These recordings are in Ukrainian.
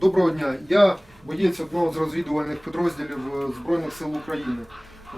Доброго дня. Я боєць одного з розвідувальних підрозділів е, Збройних сил України.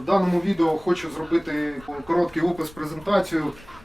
В даному відео хочу зробити короткий опис презентацію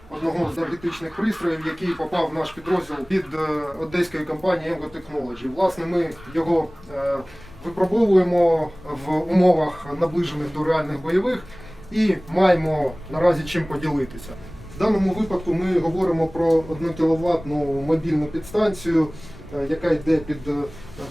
одного з енергетичних пристроїв, який попав в наш підрозділ під е, одеської компанії Emgo Technology. Власне, ми його е, випробовуємо в умовах наближених до реальних бойових і маємо наразі чим поділитися. В даному випадку ми говоримо про 1 кВт мобільну підстанцію, е, яка йде під е,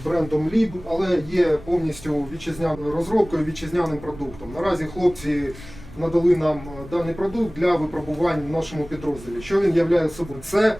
брендом LIB, але є повністю вітчизняною розробкою, вітчизняним продуктом. Наразі хлопці надали нам е, даний продукт для випробувань в нашому підрозділі. Що він являє собою? Це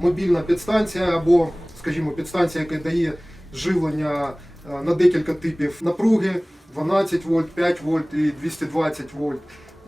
мобільна підстанція або, скажімо, підстанція, яка дає живлення на декілька типів напруги 12 вольт, 5 вольт і 220 вольт.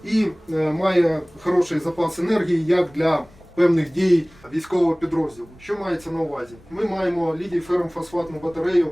І е, має хороший запас енергії як для певних дій військового підрозділу. Що мається на увазі? Ми маємо лідій ферромфосфатну батарею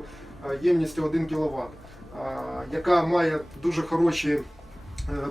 е, ємністю 1 кВт, яка має дуже хороші е,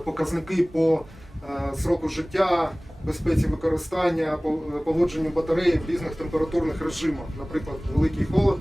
показники по е, сроку життя, безпеці використання, по- е, поводженню батареї в різних температурних режимах, наприклад, великий холод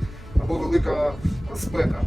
або велика спека.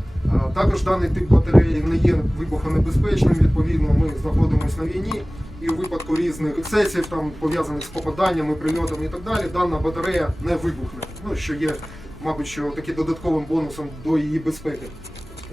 Також даний тип батареї не є вибухонебезпечним. Відповідно, ми знаходимося на війні, і у випадку різних ексцесів, там пов'язаних з попаданнями, прильотами і так далі, дана батарея не вибухне. Ну що є, мабуть, що таким додатковим бонусом до її безпеки.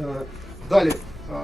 Е, Далі. Е,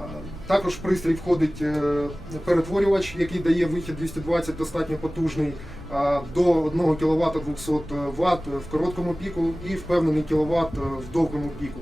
Також в пристрій входить е, перетворювач, який дає вихід 220 достатньо потужний е, до 1 кВт 200 Вт в короткому піку і впевнений кВт в довгому піку.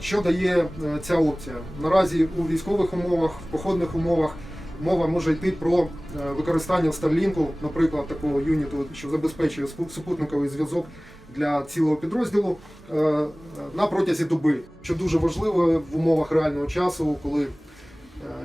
Що дає е, ця опція? Наразі у військових умовах, в походних умовах мова може йти про е, використання Starlink, наприклад, такого юніту, що забезпечує супутниковий зв'язок для цілого підрозділу е, на протязі доби, що дуже важливо в умовах реального часу, коли е,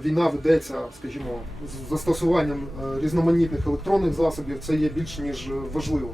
війна ведеться, скажімо, з застосуванням е, різноманітних електронних засобів, це є більш ніж важливо.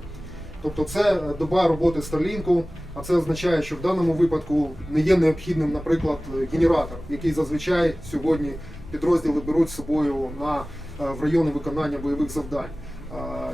Тобто це доба роботи Starlink, а це означає, що в даному випадку не є необхідним, наприклад, генератор, який зазвичай сьогодні підрозділи беруть з собою на, в райони виконання бойових завдань.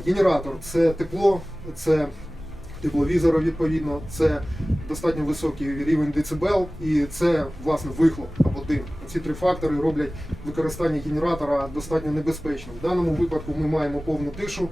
Генератор це тепло, це тепловізори, відповідно, це достатньо високий рівень децибел і це власне вихлоп або дим. Ці три фактори роблять використання генератора достатньо небезпечним. В даному випадку ми маємо повну тишу,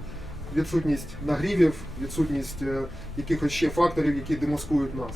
відсутність нагрівів, відсутність е, якихось ще факторів, які демаскують нас.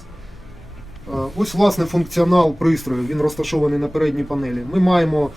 Е, Ось власне функціонал пристрою. Він розташований на передній панелі. Ми маємо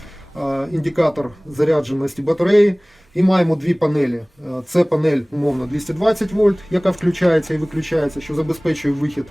індикатор зарядженості батареї і маємо дві панелі. Е, Це панель умовно 220 вольт, яка включається і виключається, що забезпечує вихід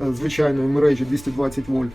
е, звичайної мережі 220 вольт.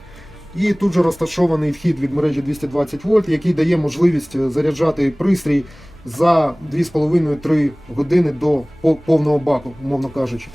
І тут же розташований вхід від мережі 220 вольт, який дає можливість е, заряджати пристрій за 2,5-3 години до повного баку, умовно кажучи.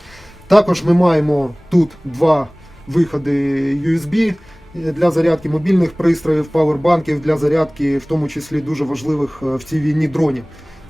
Також ми маємо тут два виходи USB для зарядки мобільних пристроїв, павербанків для зарядки, в тому числі дуже важливих е, в цій війні дронів.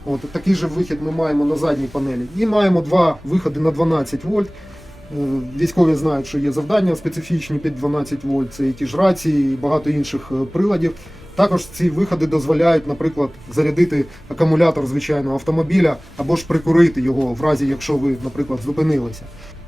От такий же вихід ми маємо на задній панелі. І маємо два виходи на 12 вольт. Е, Військові знають, що є завдання специфічні під 12 вольт, це і ті ж рації, і багато інших е, приладів. Також ці виходи дозволяють, наприклад, зарядити акумулятор звичайного автомобіля або ж прикурити його в разі, якщо ви, наприклад, зупинилися.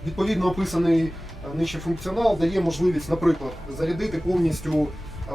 Відповідно описаний е, нижче функціонал дає можливість, наприклад, зарядити повністю е,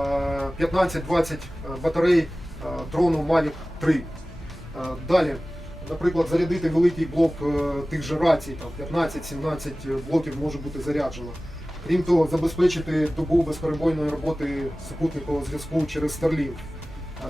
15-20 батарей е, дрону Mavic 3. Е, Далі, наприклад, зарядити великий блок е, тих же рацій, 15-17 блоків може бути заряджено. Крім того, забезпечити добу безперебойної роботи супутникового зв'язку через Starlink.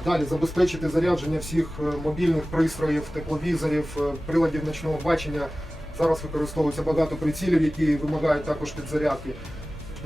Далі забезпечити зарядження всіх е, мобільних пристроїв, тепловізорів, е, приладів ночного бачення. Зараз використовується багато прицілів, які вимагають також підзарядки.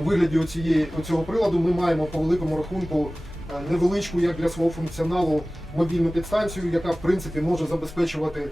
У вигляді оцієї, оцього приладу ми маємо по великому рахунку е, невеличку, як для свого функціоналу, мобільну підстанцію, яка в принципі може забезпечувати е,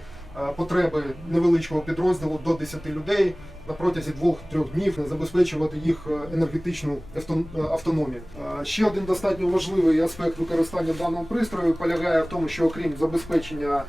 потреби невеличкого підрозділу до 10 людей на протязі 2-3 днів, забезпечувати їх е, енергетичну е, автономію. Е, Ще один достатньо важливий аспект використання даного пристрою полягає в тому, що окрім забезпечення е,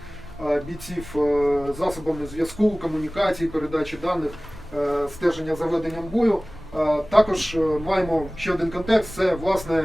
бійців е, засобами зв'язку, комунікації, передачі даних, е, стеження за веденням бою. Е, Також е, маємо ще один контекст це власне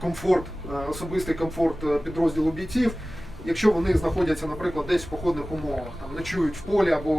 комфорт, е, особистий комфорт е, підрозділу бійців. Якщо вони знаходяться, наприклад, десь в походних умовах, там ночують в полі або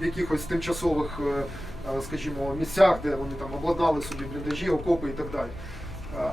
в якихось тимчасових е, е, скажімо, місцях, де вони там обладнали собі бліндажі, окопи і так далі.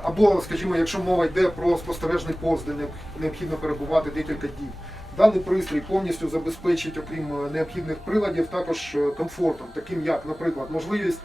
Або, скажімо, якщо мова йде про спостережний пост, де необхідно перебувати декілька діб. Даний пристрій повністю забезпечить, окрім е, необхідних приладів, також е, комфортом, таким як, наприклад, можливість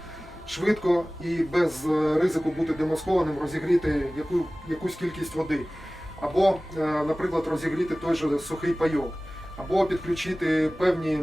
швидко і без е, ризику бути демаскованим розігріти яку, якусь кількість води, або, наприклад, розігріти той же сухий пайок, або підключити певні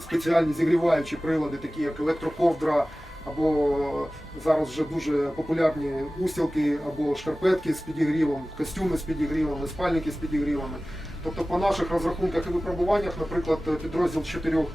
спеціальні зігріваючі прилади, такі як електроковдра, або зараз вже дуже популярні устілки, або шкарпетки з підігрівом, костюми з підігрівами, спальники з підігрівами. Тобто по наших розрахунках і випробуваннях, наприклад, підрозділ чотирьох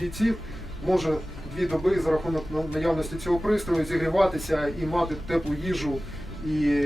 бійців може дві доби за рахунок наявності цього пристрою зігріватися і мати теплу їжу і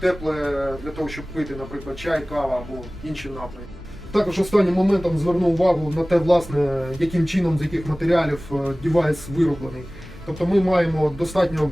тепле для того, щоб пити, наприклад, чай, кава або інші напої. Також останнім моментом звернув увагу на те, власне, яким чином, з яких матеріалів е, девайс вироблений. Тобто ми маємо достатньо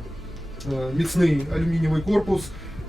е, міцний алюмінієвий корпус,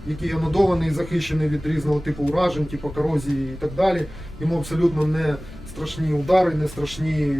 який анодований, захищений від різного типу уражень, типу корозії і так далі. Йому абсолютно не страшні удари, не страшні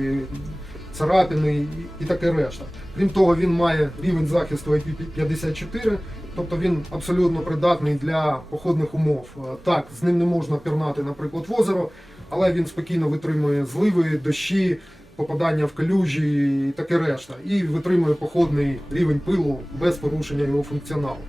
царапини і- таке решта. Крім того, він має рівень захисту IP54, тобто він абсолютно придатний для походних умов. Е, Так, з ним не можна пірнати, наприклад, в озеро, але він спокійно витримує зливи, дощі, попадання в калюжі і таке решта. І витримує походний рівень пилу без порушення його функціоналу.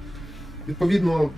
Відповідно,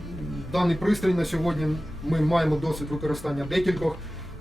даний пристрій на сьогодні ми маємо досвід використання декількох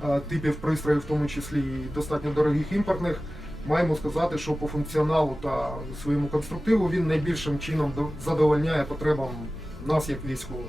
е, типів пристроїв, в тому числі і достатньо дорогих імпортних. Маємо сказати, що по функціоналу та своєму конструктиву він найбільшим чином задовольняє потребам нас як військових.